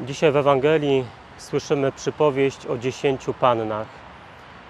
Dzisiaj w Ewangelii słyszymy przypowieść o dziesięciu pannach.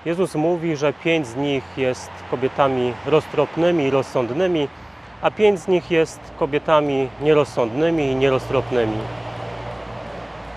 Jezus mówi, że pięć z nich jest kobietami roztropnymi i rozsądnymi, a pięć z nich jest kobietami nierozsądnymi i nieroztropnymi.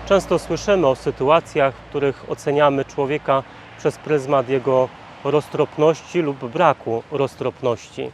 Często słyszymy o sytuacjach, w których oceniamy człowieka przez pryzmat jego roztropności lub braku roztropności.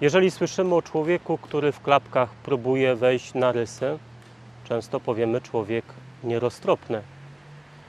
Jeżeli słyszymy o człowieku, który w klapkach próbuje wejść na rysy, często powiemy człowiek nieroztropny.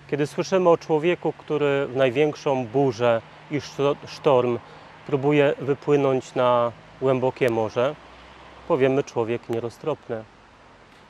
Kiedy słyszymy o człowieku, który w największą burzę i szto- sztorm próbuje wypłynąć na głębokie morze, powiemy człowiek nieroztropny.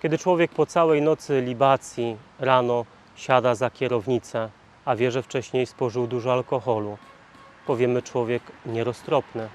Kiedy człowiek po całej nocy libacji rano siada za kierownicę, a wie, że wcześniej spożył dużo alkoholu, powiemy człowiek nieroztropny.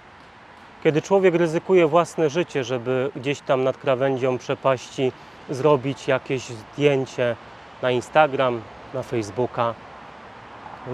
Kiedy człowiek ryzykuje własne życie, żeby gdzieś tam nad krawędzią przepaści zrobić jakieś zdjęcie na Instagram, na Facebooka,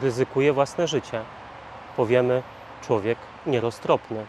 ryzykuje własne życie, powiemy człowiek nieroztropny.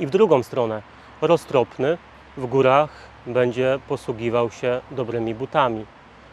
I w drugą stronę, roztropny w górach będzie posługiwał się dobrymi butami.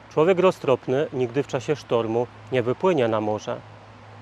Człowiek roztropny nigdy w czasie sztormu nie wypłynie na morze.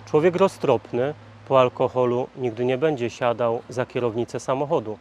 Człowiek roztropny po alkoholu nigdy nie będzie siadał za kierownicę samochodu.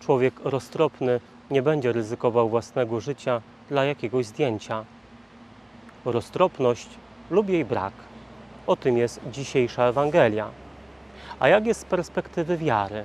Człowiek roztropny nie będzie ryzykował własnego życia dla jakiegoś zdjęcia. Roztropność lub jej brak. O tym jest dzisiejsza Ewangelia. A jak jest z perspektywy wiary?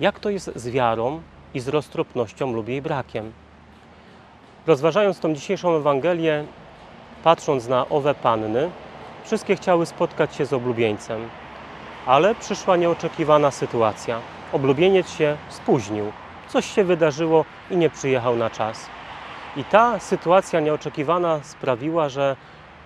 Jak to jest z wiarą i z roztropnością lub jej brakiem? Rozważając tą dzisiejszą Ewangelię, patrząc na owe panny, wszystkie chciały spotkać się z oblubieńcem, ale przyszła nieoczekiwana sytuacja. Oblubieniec się spóźnił, coś się wydarzyło i nie przyjechał na czas. I ta sytuacja nieoczekiwana sprawiła, że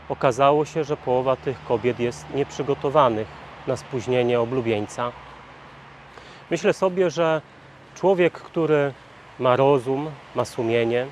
okazało się, że połowa tych kobiet jest nieprzygotowanych na spóźnienie oblubieńca. Myślę sobie, że człowiek, który ma rozum, ma sumienie,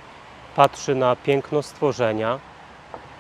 patrzy na piękno stworzenia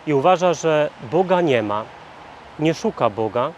i uważa, że Boga nie ma, nie szuka Boga,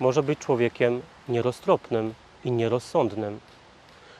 może być człowiekiem nieroztropnym i nierozsądnym.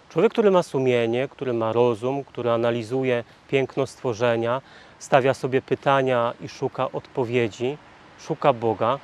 Człowiek, który ma sumienie, który ma rozum, który analizuje piękno stworzenia, stawia sobie pytania i szuka odpowiedzi, szuka Boga,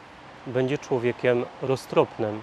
będzie człowiekiem roztropnym.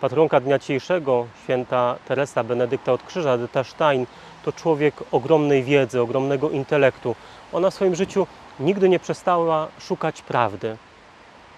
Patronka dnia dzisiejszego, święta Teresa Benedykta od Krzyża, Edyta Stein, to człowiek ogromnej wiedzy, ogromnego intelektu. Ona w swoim życiu nigdy nie przestała szukać prawdy.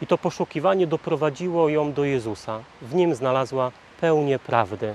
I to poszukiwanie doprowadziło ją do Jezusa. W nim znalazła pełnię prawdy.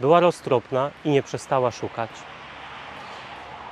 Była roztropna i nie przestała szukać.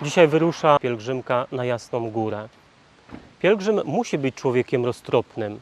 Dzisiaj wyrusza pielgrzymka na Jasną Górę. Pielgrzym musi być człowiekiem roztropnym,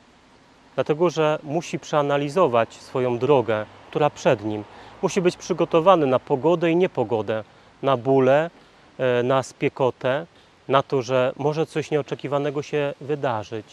dlatego że musi przeanalizować swoją drogę, która przed nim. Musi być przygotowany na pogodę i niepogodę, na bóle, e, na spiekotę, na to, że może coś nieoczekiwanego się wydarzyć.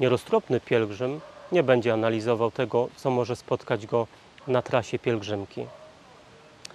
Nieroztropny pielgrzym nie będzie analizował tego, co może spotkać go na trasie pielgrzymki.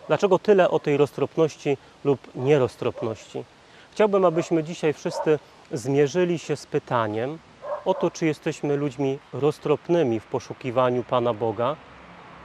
Dlaczego tyle o tej roztropności lub nieroztropności? Chciałbym, abyśmy dzisiaj wszyscy zmierzyli się z pytaniem o to, czy jesteśmy ludźmi roztropnymi w poszukiwaniu Pana Boga,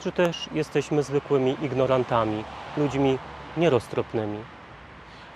czy też jesteśmy zwykłymi ignorantami, ludźmi nieroztropnymi.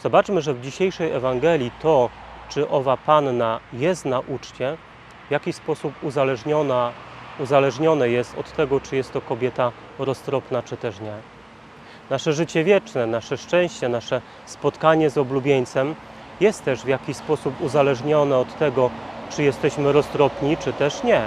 Zobaczmy, że w dzisiejszej Ewangelii to, czy owa panna jest na uczcie, w jaki sposób uzależniona, uzależnione jest od tego, czy jest to kobieta roztropna, czy też nie. Nasze życie wieczne, nasze szczęście, nasze spotkanie z oblubieńcem jest też w jakiś sposób uzależnione od tego, czy jesteśmy roztropni, czy też nie.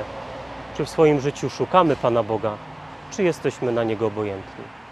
Czy w swoim życiu szukamy Pana Boga, czy jesteśmy na Niego obojętni.